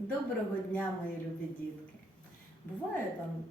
Доброго дня, мої любі дітки. Буває там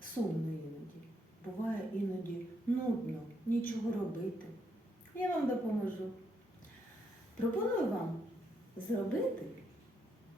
сумно іноді, буває іноді нудно, нічого робити. Я вам допоможу. Пропоную вам зробити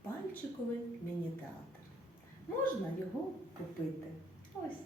пальчиковий міні-театр. Можна його купити. Ось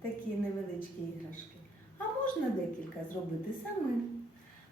такі невеличкі іграшки. А можна декілька зробити самим.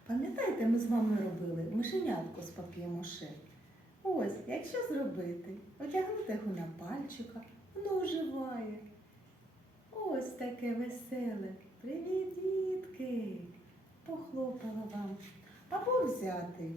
Пам'ятаєте, ми з вами робили мишенятку з пап'є-маше? Ось, якщо зробити, одягнути його на пальчика, воно оживає. Ось таке веселе. Привіт, дітки! Похлопала вам. Або взяти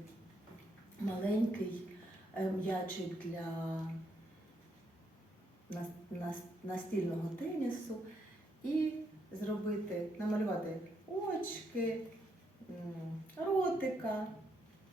маленький е, м'ячик для нас- нас- настільного тенісу і зробити, намалювати очки, ротика,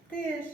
теж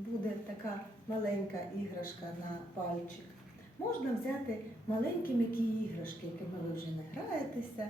буде така маленька іграшка на пальчик. Можна взяти маленькі м'які іграшки, якими ви вже не граєтеся.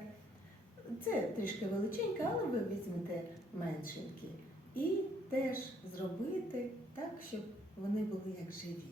Це трішки величеньке, але ви візьмете меншенькі. І теж зробити так, щоб вони були як живі.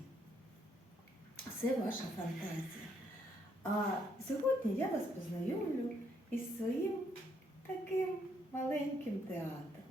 Це ваша фантазія. А сьогодні я вас познайомлю із своїм таким маленьким театром.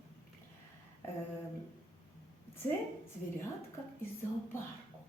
Це звірятка із зоопарку.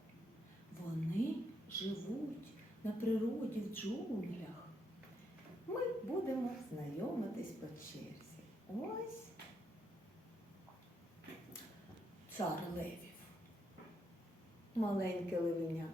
Вони живуть на природі в джунглях. Ми будемо знайомитись по черзі. Ось цар левів. Маленьке левеня.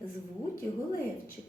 Звуть його Левчик.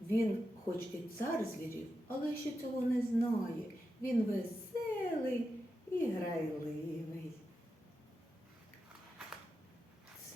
Він хоч і цар звірів, але ще цього не знає. Він веселий і грайливий.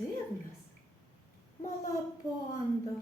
Це в нас мала панда.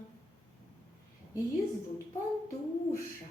Її звуть Пандуша.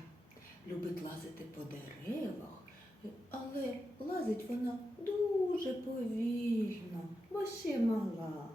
Любить лазити по деревах, але лазить вона дуже повільно, бо ще мала.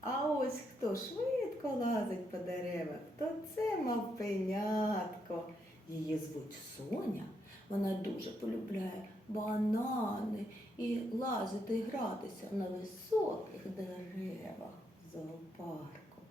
А ось хто швидко лазить по деревах, то це мавпенятко. Її звуть Соня. Вона дуже полюбляє банани і лазити і гратися на високих деревах зоопарку.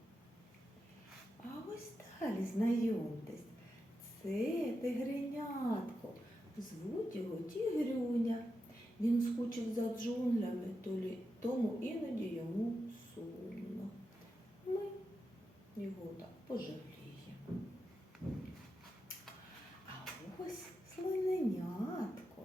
А ось далі знайомтесь, це тигренятко. Звуть його Тігрюня. Він скучив за джунглями, тому іноді йому сумно. Ми його так пожаліємо. А ось слоненятко.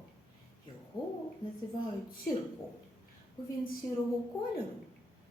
Його називають сірко, бо він сірого кольору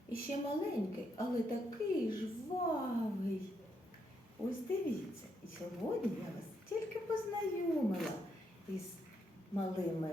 і ще маленький, але такий жвавий. Ось дивіться, і сьогодні я вас тільки познайомила із малими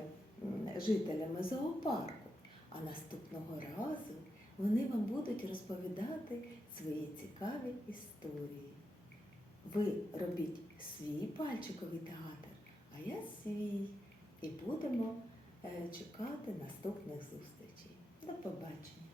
жителями зоопарку. А наступного разу вони вам будуть розповідати свої цікаві історії. Ви робіть свій пальчиковий театр, а я свій. І будемо чекати наступних зустрічей. До побачення!